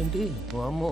ఏంటి అమ్మో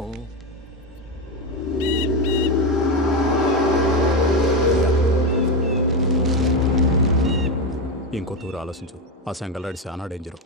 ఇంకో తూరు ఆలోచించు. ఆ సంగల్రాడి చాలా డేంజర్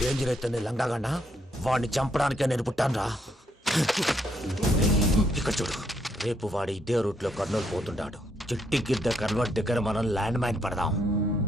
డేంజర్ అయితే లంగాగండ వాడిని చంపడానికే నేను పుట్టానురా. ఇక్కడ చూడు. రేపు వాడు ఇదే రూట్లో కర్నూలు పోతుంటాడు. చిట్టి గిద్ద కన్వర్ట్ దగ్గర మనం ల్యాండ్ మైన్ పడదాం.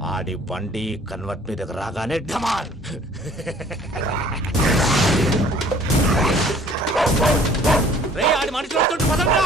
ఆడి బండి కన్వర్ట్ మీద రాగానే ఢమాల్! రే ఆడి వస్తుంటే పదండ్రా.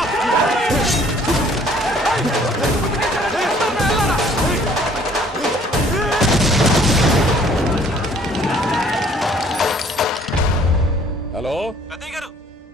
హలో? పెద్దయ్య గారు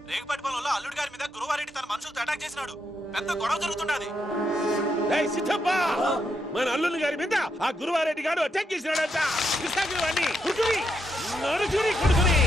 రేగుపాటి పొలంలో అల్లుడి గారి మీద గురువారెడ్డి తన మనుషులతో అటాక్ చేసినాడు. పెద్ద గొడవ జరుగుతున్నది సిద్ధప్ప! మన అల్లుని గారి మీద ఆ గురువారెడ్డి గారు అటాక్ చేసినాడంట. కృష్ణాగిరి వాడిని కుడుకుని నరుచుని కొడుకుని.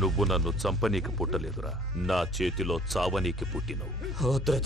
నువ్వు నన్ను చంపనీకి పుట్టలేదురా. నా చేతిలో చావనీకి పుట్టినవు. వద్దురా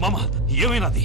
మామ ఏమైనాది?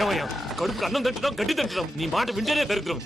ఏమయ్యా? కడుపు అన్నం తింటున్నాం గడ్డి తింటున్నాం. నీ మాట వింటేనే దరిద్రం!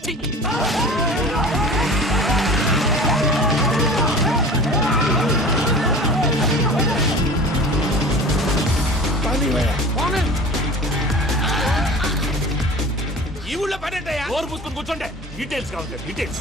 ఈ ఊళ్ళో పనేటయ్యా నోరు పూసుకొని కూర్చోండి. డీటెయిల్స్ కావాలి డీటెయిల్స్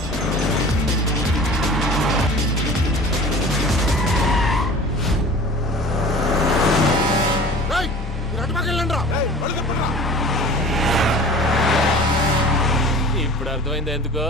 అర్థమైంది ఎందుకో?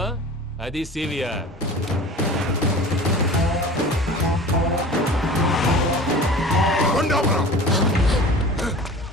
అది సివిఆర్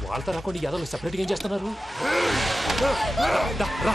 వాళ్ళతో రాకుండా యాదవ్ సెపరేట్గా ఏం చేస్తున్నారు? రా.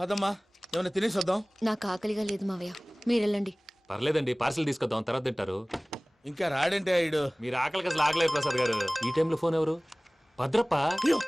పదమ్మా ఏమైనా తినేసి వద్దాం. నాకు ఆకలిగా లేదు మావయ్య. మీరు వెళ్ళండి. పర్లేదండి పార్సిల్ తీసుకొద్దాం తర్వాత తింటారు. ఇంకా రాడంటే ఆయుడు. మీరు ఆకలికి అసలు ఆగలేదు ప్రసాద్ గారు. ఈ టైంలో ఫోన్ ఎవరు? భద్రప్ప? అయ్యో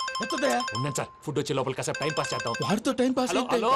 సార్ ఫుడ్ వచ్చే లోపల కాసేపు టైం పాస్ చేద్దాం. వాడితో టైం పాస్ హలో అయితే హలో?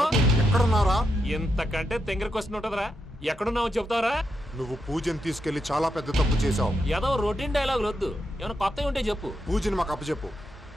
ఎక్కడున్నారా ఇంతకంటే తెంగర క్వశ్చన్ ఉంటుందిరా. ఎక్కడున్నావు చెప్తావరా. నువ్వు పూజని తీసుకెళ్ళి చాలా పెద్ద తప్పు చేశావు. ఏదో రొటీన్ డైలాగ్ వద్దు. ఏమైనా కొత్తవి ఉంటే చెప్పు. పూజని మాకు అప్పచెప్పు.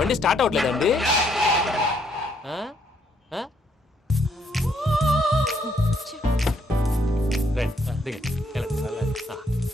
బండి స్టార్ట్. ఆ,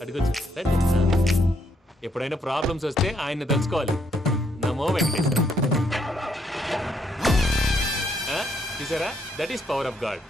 అడుగొచ్చు. ఎప్పుడైనా ప్రాబ్లమ్స్ వస్తే ఆయన్ని తెలుసుకోవాలి. నమో వెంకటేశ్వర? చూసారా? That is power of God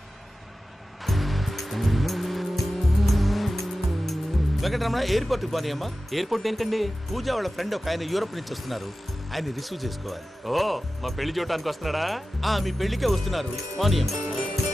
Venkataramana ఎయిర్పోర్ట్కి పోనీ అమ్మా ఎయిర్పోర్ట్ దేనికండి? పూజ వాళ్ళ ఫ్రెండ్ ఒక ఆయన యూరోప్ నుంచి వస్తున్నారు. ఆయన రిసీవ్ చేసుకోవాలి. ఓ మా పెళ్ళి చూడటానికి వస్తున్నాడా? ఆ మీ పెళ్ళికే వస్తున్నారు. పోనీ అమ్మా.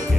ఓకే.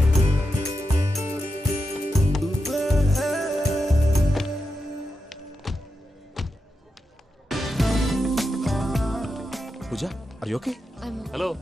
Okay I'm hello.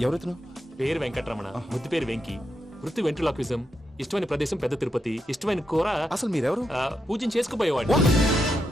ఎవరైతును? పేరు వెంకటరమణ ముద్దు పేరు వెంకి. వృత్తి వెంట్రులాక్విజం ఇష్టమైన ప్రదేశం పెద్ద తిరుపతి ఇష్టమైన కూర. అసలు మీరెవరు? ఆ, పూజను చేసుకుపోయేవాడు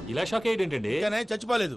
ఇలా షాక్ అయ్యేటండి కానీ చచ్చిపోలేదు.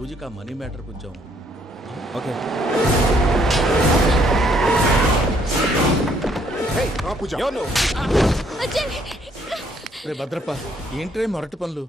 పూజకి ఆ మనీ మ్యాటర్ కొంచెం. ఓకే. రే భద్రప్ప ఏంటి మొరటి పనులు?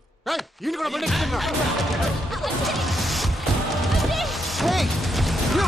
Hey! You!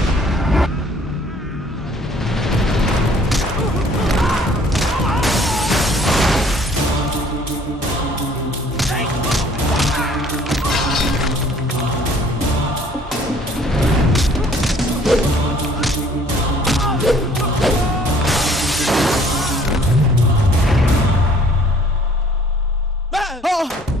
Oh!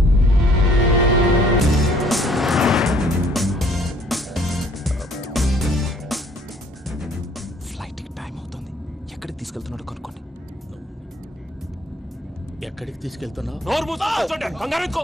తీసుకెళ్తున్నావు నోరు మూసుకొని కూర్చోండి. కంగారు ఎక్కు.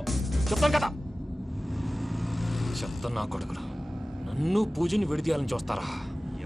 చెప్తాను కదా చెప్తాను నా కొడుకురా నన్ను పూజని విడిదీయాలని చూస్తారా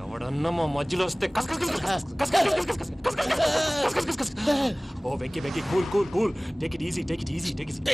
ఎవడన్నా మా మధ్యలో వస్తే కస్ కస్ కస్ కస్ కస్ కస్ కస్ కస్ కస్ కస్ కస్ కస్ కస్ కస్ కస్ కస్ కస్. ఓ వెక్కి వెక్కి cool cool cool take it easy take it easy take it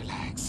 relax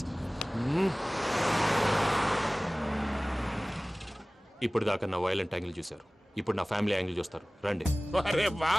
ఇప్పుడు దాకా నా వైలెంట్ యాంగిల్ చూశారు ఇప్పుడు నా ఫ్యామిలీ యాంగిల్ చూస్తారు రండి అరే వా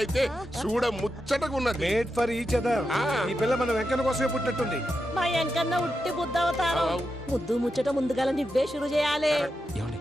అయితే చూడ ముచ్చ ముచ్చటగా ఉన్నది. మేడ్ ఫర్ ఈచ్ అదర్ ఈ పిల్ల మన వెంకన్న కోసమే పుట్టినట్టుంది. మా వెనకన్నా ఉట్టి బుద్ధవతారం ముద్దు ముచ్చట ముందుగాల నువ్వే షురు చేయాలి. ఏమండి?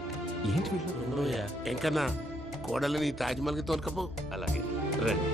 ఏంటి వీళ్ళు? ఎంకన్నా కోడలిని తాజ్మహల్కి తోలుకపో. అలాగే. రండి.